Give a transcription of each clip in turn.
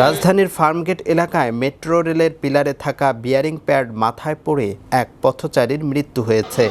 রাজধানীর ফার্মগেট এলাকায় মেট্রো রেলের পিলারে থাকা বিয়ারিং প্যাড মাথায় পড়ে এক পথচারীর মৃত্যু হয়েছে।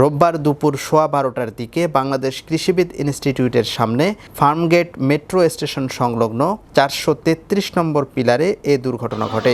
রোববার দুপুর সোয়া বারোটার দিকে বাংলাদেশ কৃষিবিদ ইনস্টিটিউটের সামনে ফার্মগেট মেট্রো স্টেশন সংলগ্ন চারশো তেত্রিশ নম্বর পিলারে এ দুর্ঘটনা ঘটে।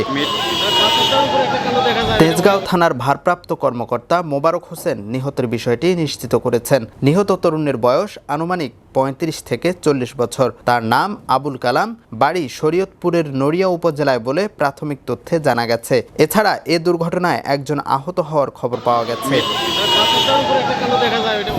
তেজগাঁও থানার ভারপ্রাপ্ত কর্মকর্তা মোবারক হোসেন নিহতের বিষয়টি নিশ্চিত করেছেন। নিহত তরুণের বয়স আনুমানিক পঁয়ত্রিশ থেকে চল্লিশ বছর। তার নাম আবুল কালাম, বাড়ি শরীয়তপুরের নড়িয়া উপজেলায় বলে প্রাথমিক তথ্যে জানা গেছে। এছাড়া এ দুর্ঘটনায় একজন আহত হওয়ার খবর পাওয়া গেছে।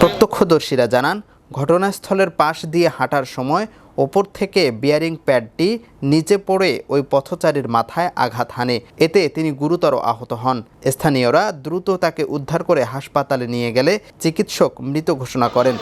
প্রত্যক্ষদর্শীরা জানান, ঘটনাস্থলের পাশ দিয়ে হাঁটার সময় ওপর থেকে বিয়ারিং প্যাডটি নিচে পড়ে ওই পথচারীর মাথায় আঘাত হানে। এতে তিনি গুরুতর আহত হন। স্থানীয়রা দ্রুত তাকে উদ্ধার করে হাসপাতালে নিয়ে গেলে চিকিৎসক মৃত ঘোষণা করেন।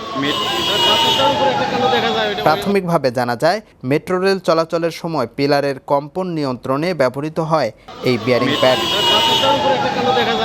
প্রাথমিকভাবে জানা যায়, মেট্রো রেল চলাচলের সময় পিলারের কম্পন নিয়ন্ত্রণে ব্যবহৃত হয় এই বিয়ারিং প্যাড।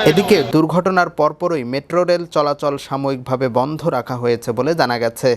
এদিকে দুর্ঘটনার পরপরই মেট্রো রেল চলাচল সাময়িকভাবে বন্ধ রাখা হয়েছে বলে জানা গেছে।